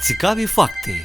Цікаві факти.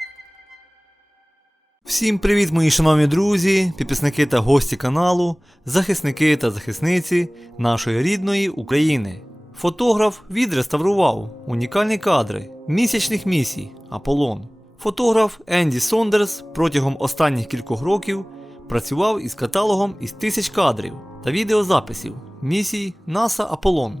Всім привіт, мої шановні друзі, підписники та гості каналу, захисники та захисниці нашої рідної України. Фотограф відреставрував унікальні кадри місячних місій Аполлон. Фотограф Енді Сондерс протягом останніх кількох років працював із каталогом із тисяч кадрів та відеозаписів місій НАСА Аполлон,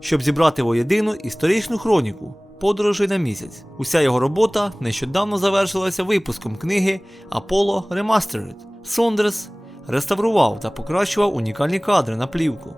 щоб зібрати воєдину історичну хроніку подорожей на місяць. Уся його робота нещодавно завершилася випуском книги Apollo Remastered. Сондерс реставрував та покращував унікальні кадри на плівку,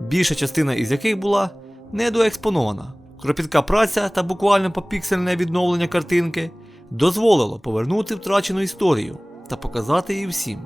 більша частина із яких була недоекспонована. Кропітка праця та буквально попіксельне відновлення картинки дозволило повернути втрачену історію та показати її всім.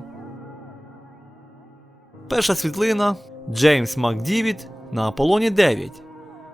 Перша світлина Джеймс МакДівід на Аполлоні 9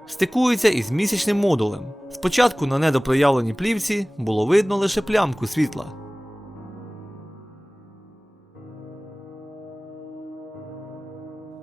стикується із місячним модулем. Спочатку на недопроявленій плівці було видно лише плямку світла.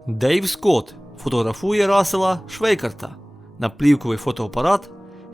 Дейв Скотт фотографує Рассела Швейкарта на плівковий фотоапарат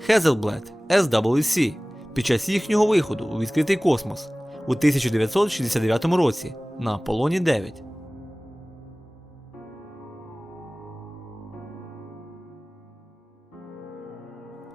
Hasselblad SWC під час їхнього виходу у відкритий космос у 1969 році на Аполлоні 9.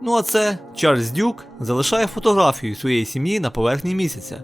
Ну а це Чарльз Дюк залишає фотографію своєї сім'ї на поверхні місяця,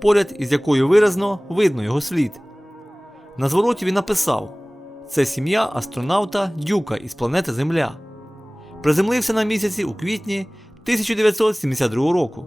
поряд із якою виразно видно його слід. На звороті він написав: Це сім'я астронавта Дюка із планети Земля. Приземлився на місяці у квітні 1972 року.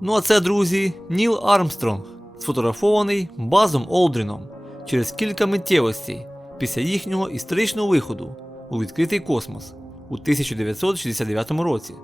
Ну а це, друзі, Ніл Армстронг, сфотографований Базом Олдріном через кілька миттєвостей після їхнього історичного виходу у відкритий космос у 1969 році.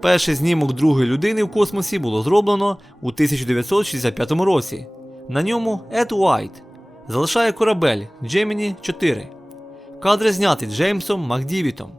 Перший знімок другої людини в космосі було зроблено у 1965 році. На ньому Ед Уайт залишає корабель Gemini 4. Кадри зняті Джеймсом Макдівітом.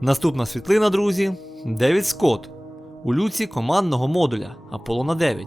Наступна світлина, друзі, Девід Скотт у люці командного модуля Аполлона 9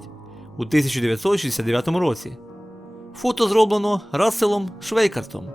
у 1969 році. Фото зроблено Расселом Швейкартом.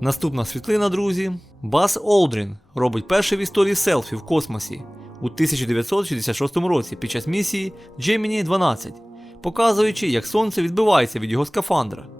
Наступна світлина, друзі. Бас Олдрін робить перший в історії селфі в космосі у 1966 році під час місії Gemini 12, показуючи, як сонце відбивається від його скафандра.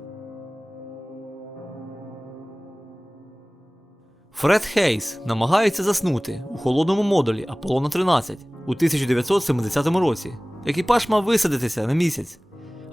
Фред Хейс намагається заснути у холодному модулі Аполлона 13 у 1970 році. Екіпаж мав висадитися на місяць,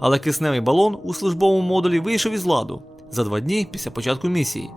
але кисневий балон у службовому модулі вийшов із ладу за два дні після початку місії.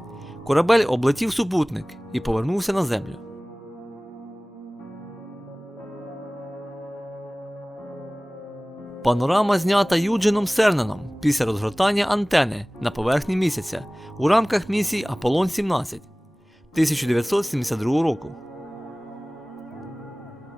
Корабель облетів супутник і повернувся на землю. Панорама знята Юджином Сернаном після розгортання антени на поверхні місяця у рамках місії Аполлон 17 1972 року.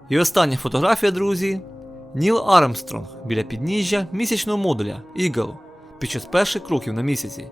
І остання фотографія, друзі. Ніл Армстронг біля підніжжя місячного модуля Eagle під час перших кроків на місяці.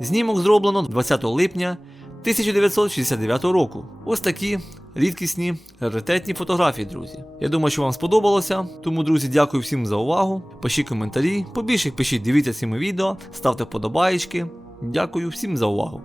Знімок зроблено 20 липня 1969 року. Ось такі рідкісні, раритетні фотографії, друзі. Я думаю, що вам сподобалося. Тому, друзі, дякую всім за увагу. Пишіть коментарі, побільше пишіть, дивіться ці відео, ставте вподобаєчки. Дякую всім за увагу.